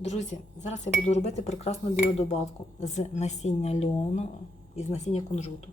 Друзі, зараз я буду робити прекрасну біодобавку з насіння льону і з насіння кунжуту.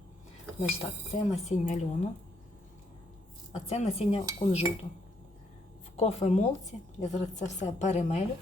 Значить так, це насіння льону, а це насіння кунжуту. В кофемолці я зараз це все перемелю.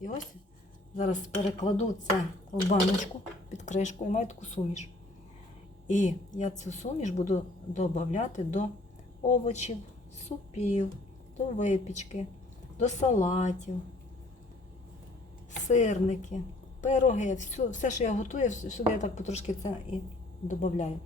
І ось зараз перекладу це в баночку під кришку і маю таку суміш. І я цю суміш буду додавати до овочів, супів, до випічки, до салатів, сирники, пироги, все, все, що я готую, сюди я так потрошки це і додаю.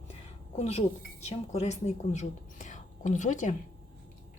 Кунжут. Чим корисний кунжут? В кунжуті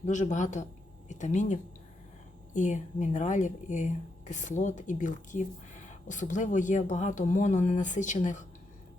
дуже багато вітамінів і мінералів, і кислот, і білків. Особливо є багато мононенасичених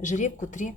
жирів, котрі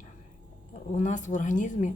у нас в організмі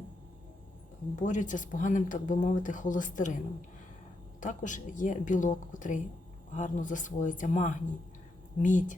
борються з поганим, так би мовити, холестерином. Також є білок, котрий гарно засвоюється, магній, мідь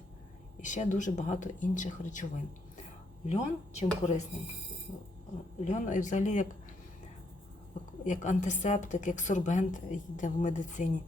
і ще дуже багато інших речовин. Льон чим корисний? Льон взагалі як, як антисептик, як сорбент йде в медицині.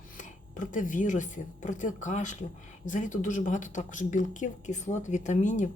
Проти вірусів, проти кашлю. І взагалі тут дуже багато також білків, кислот, вітамінів.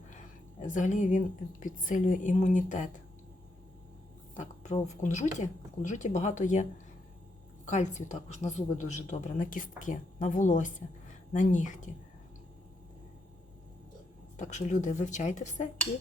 Взагалі він підсилює імунітет. Так, про в кунжуті. В кунжуті багато є кальцію також на зуби дуже добре, на кістки, на волосся, на нігті. Так що, люди, вивчайте все і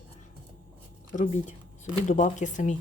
робіть собі добавки самі.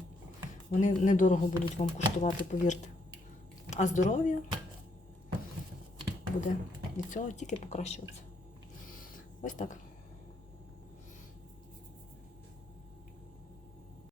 Вони недорого будуть вам коштувати, повірте. А здоров'я буде від цього тільки покращуватися. Ось так.